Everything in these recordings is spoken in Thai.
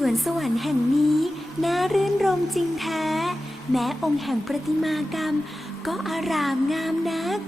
สวรรค์แห่งนี้ น่ารื่นรมจริงแท้ แม้องค์แห่งประติมากรรม ก็อารามงามนัก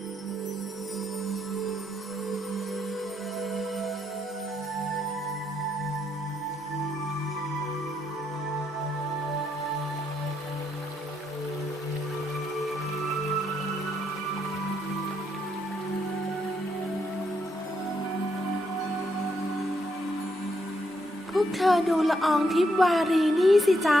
วกเธอดูละอองทิพวารีนี่สิจ๊ะ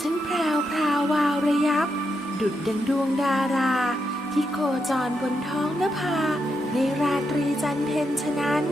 ฉันแพรวพราววาวระยับ ดุดดังดวงดารา ที่โคจรบนท้องนภา ในราตรีจันเพ็ญฉะนั้น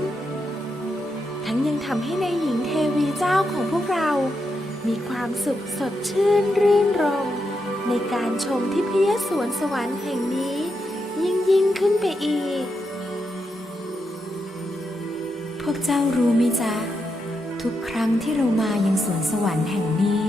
ทั้งยังทำให้ในหญิงเทวีเจ้าของพวกเรา มีความสุขสดชื่นรื่นรม ในการชมที่พิยสวนสวรรค์แห่งนี้ ยิ่งยิ่งขึ้นไปอีก พวกเจ้ารู้ไหมจ๊ะ ทุกครั้งที่เรามายังสวนสวรรค์แห่งนี้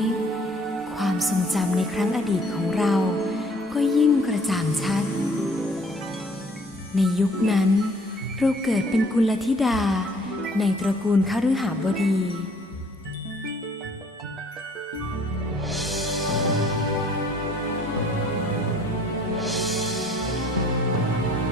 ความทรงจำในครั้งอดีตของเราก็ยิ่งกระจ่างชัด ในยุคนั้น เราเกิดเป็นกุลธิดาในตระกูลคฤหบดี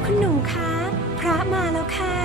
คุณหนูคะ พระมาแล้วค่ะ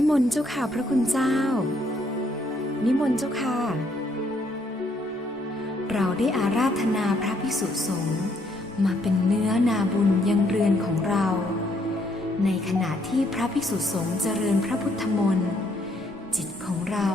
นิมนต์เจ้าค่ะพระคุณเจ้า นิมนต์เจ้าค่ะ เราได้อาราธนาพระภิกษุสงฆ์มาเป็นเนื้อนาบุญยังเรือนของเรา ในขณะที่พระภิกษุสงฆ์เจริญพระพุทธมนต์จิตของเรา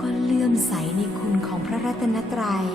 ก็เลื่อมใสในคุณของพระรัตนตรัย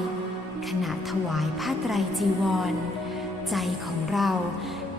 ขณะถวายผ้าไตรจีวร ใจของเรา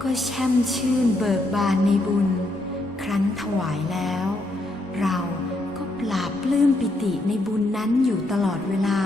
ก็แช่มชื่นเบิกบานในบุญ ครั้นถวายแล้ว เราก็ปราบปลื้มปิติในบุญนั้นอยู่ตลอดเวลา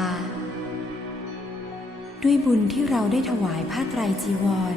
ด้วยบุญที่เราได้ถวายผ้าไตรจีวร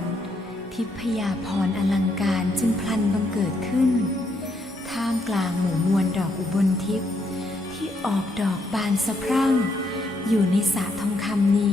ทิพยาพรอลังการจึงพลันบังเกิดขึ้น ท่ามกลางหมู่มวลดอกอุบลทิพย์ที่ออกดอกบานสะพรั่ง อยู่ในสระทองคำนี้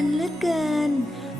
อัศจรรย์เหลือเกิน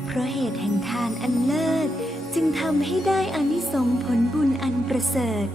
เพราะเหตุแห่งทานอันเลิศจึงทำให้ได้อานิสงส์ผลบุญอันประเสริฐ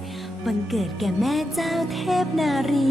บังเกิดแก่แม่เจ้าเทพนารี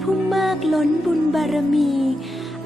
ผู้มากล้นบุญบารมี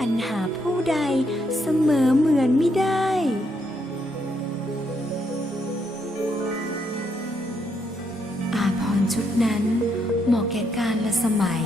อันหาผู้ใดเสมอเหมือนไม่ได้อาพรชุดนั้นเหมาะแก่การละสมัย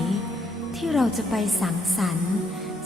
ที่เราจะไปสังสรรค์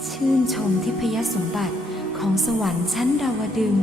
ชื่นชมทิพยสมบัติ ของสวรรค์ชั้นดาวดึง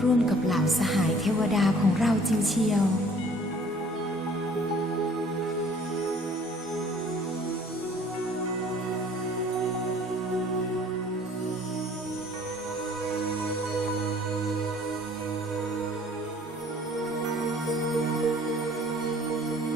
ร่วมกับเหล่าสหายเทวดาของเราจริงเชียว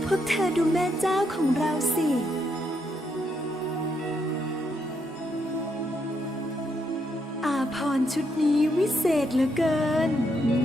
พวกเธอดูแม่เจ้าของเราสิ อาพรชุดนี้วิเศษเหลือเกินอื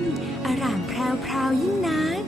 มอารามแพรวพราวยิ่งนัก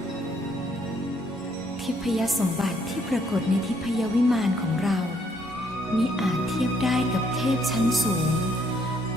ทิพยสมบัติที่ปรากฏในทิพยวิมานของเรามิอาจเทียบได้กับเทพชั้นสูง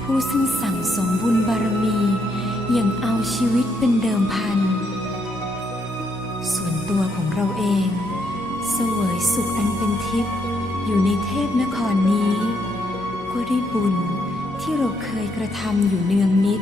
ผู้ซึ่งสั่งสมบุญบารมี อย่างเอาชีวิตเป็นเดิมพัน ส่วนตัวของเราเอง เสวยสุขอันเป็นทิพย์อยู่ในเทพนครนี้ เคยกระทำอยู่เนืองนิด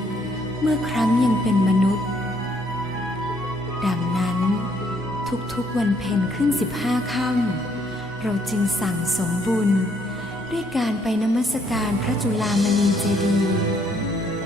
เมื่อครั้งยังเป็นมนุษย์ ดังนั้นทุกๆวันเพ็ญขึ้นสิบห้าค่ำเราจึงสั่งสมบุญ ด้วยการไปนมัสการพระจุลามณีเจดีย์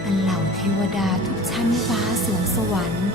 อันเหล่าเทวดาทุกชั้นฟ้าสวงสวรรค์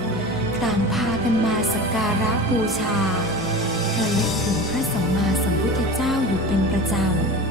ต่างพากันมาสักการะบูชาระลึกถึงพระสัมมาสัมพุทธเจ้าอยู่เป็นประจำ